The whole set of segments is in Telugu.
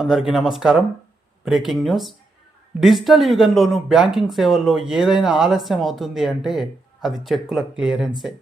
అందరికీ నమస్కారం. Breaking news. డిజిటల్ యుగంలోనూ బ్యాంకింగ్ సేవల్లో ఏదైనా ఆలస్యం అవుతుంది అంటే అది చెక్కుల క్లియరెన్సే.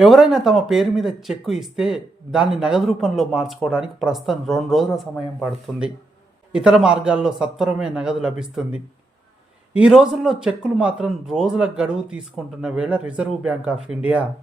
ఎవరైనా తమ పేరు మీద చెక్కు ఇస్తే దాన్ని నగదు రూపంలో మార్చుకోవడానికి ప్రస్తుతం రెండు రోజుల సమయం పడుతుంది. ఇతర మార్గాల్లో సత్వరమే నగదు లభిస్తుంది. ఈ రోజుల్లో చెక్కులు మాత్రం రోజుల గడువు తీసుకుంటున్న వేళ రిజర్వ్ బ్యాంక్ ఆఫ్ ఇండియా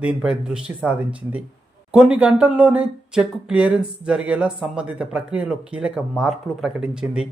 దీనిపై దృష్టి సాధించింది. కొన్ని గంటల్లోనే చెక్కు క్లియరెన్స్ జరిగేలా సంబంధిత ప్రక్రియలో కీలక మార్పులు ప్రకటించింది.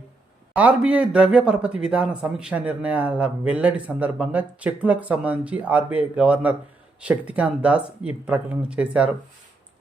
ఆర్బీఐ ద్రవ్య పరపతి విధాన సమీక్షా నిర్ణయాల వెల్లడి సందర్భంగా చెక్కులకు సంబంధించి ఆర్బీఐ గవర్నర్ శక్తికాంత్ దాస్ ఈ ప్రకటన చేశారు.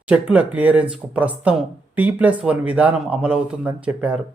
చెక్కుల క్లియరెన్స్కు ప్రస్తుతం టీ ప్లస్ వన్ విధానం అమలవుతుందని చెప్పారు.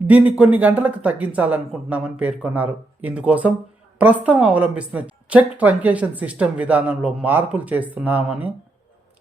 దీన్ని కొన్ని గంటలకు తగ్గించాలనుకుంటున్నామని పేర్కొన్నారు. ఇందుకోసం ప్రస్తుతం అవలంబిస్తున్న చెక్ ట్రంకేషన్ సిస్టమ్ విధానంలో మార్పులు చేస్తున్నామని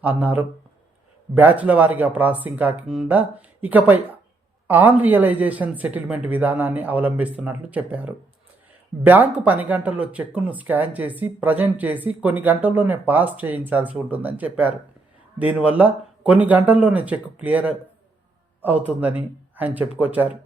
అన్నారు. బ్యాచ్ల వారిగా ప్రాసెసింగ్ కాకుండా ఇకపై ఆన్ రియలైజేషన్ సెటిల్మెంట్ విధానాన్ని అవలంబిస్తున్నట్లు చెప్పారు. బ్యాంకు పని గంటల్లో చెక్కును స్కాన్ చేసి ప్రజెంట్ చేసి కొన్ని గంటల్లోనే పాస్ చేయించాల్సి ఉంటుందని చెప్పారు. దీనివల్ల కొన్ని గంటల్లోనే చెక్ క్లియర్ అవుతుందని ఆయన చెప్పుకొచ్చారు.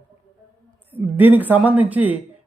దీనికి సంబంధించి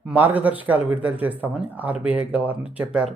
మార్గదర్శకాలు విడుదల చేస్తామని ఆర్బీఐ గవర్నర్ చెప్పారు.